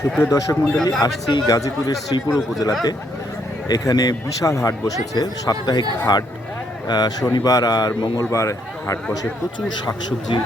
সুপ্রিয় দর্শক মণ্ডলী আসছি গাজীপুরের শ্রীপুর উপজেলাতে। এখানে বিশাল হাট বসেছে সাপ্তাহিক হাট। শনিবার আর মঙ্গলবার হাট বসে। প্রচুর শাকসবজি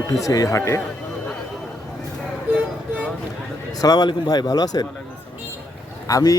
উঠেছে এই হাটে। সালাম আলাইকুম ভাই ভালো আছেন? আমি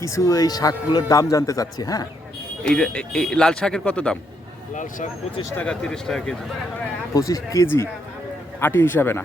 কিছু এই শাকগুলোর দাম জানতে চাচ্ছি হ্যাঁ? এই লাল শাকের কত দাম? লাল শাক পঁচিশ টাকা তিরিশ টাকা কেজি। পঁচিশ কেজি আটি হিসাবে না।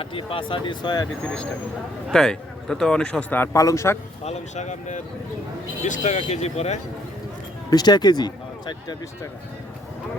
আটি পাঁচ আটি ছয় আটি তিরিশ টাকা। তাই? তো তো অনেক সস্তা। আর পালং শাক? পালং শাক আপনার বিশ টাকা কেজি পরে বিশ টাকা কেজি? চারটা বিশ টাকা।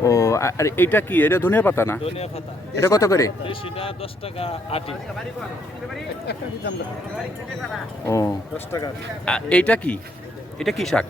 ও আর এইটা কি? এটা ধনিয়া পাতা না? ধনিয়া পাতা। এটা কত করে? দেশিটা দশ টাকা আটি। ও। দশ টাকা আ- এইটা কি? এটা কি শাক?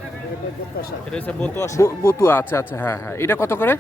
এটা হচ্ছে বতুয়া বতুয়া আচ্ছা আচ্ছা হ্যাঁ হ্যাঁ। এটা কত করে?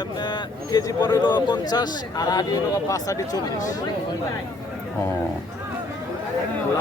আপনার কেজি পরে হলো পঞ্চাশ আর আটি হলো পাঁচ আটি চল্লিশ। ও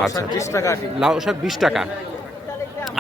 আচ্ছা। বিশ টাকা আটি। লাউ শাক বিশ টাকা?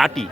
আটি?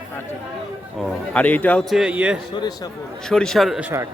ও আর এইটা হচ্ছে ইয়ে? সরিষা সরিষার শাক।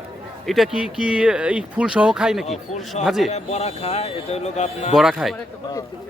এটা কি কি এই ফুল সহ খায় নাকি? ভাজি? বড়া খায় এটা হলো আপনার বড়া খায়?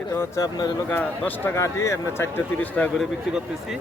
এটা হচ্ছে আপনার হলো গা দশ টাকা আটি আমরা চারটা তিরিশ টাকা করে বিক্রি করতেছি।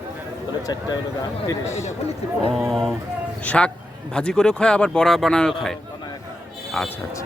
তাহলে চারটা হলো গা তিরিশ। ও শাক ভাজি করেও খায় আবার বড়া বানায়ও খায়। আচ্ছা আচ্ছা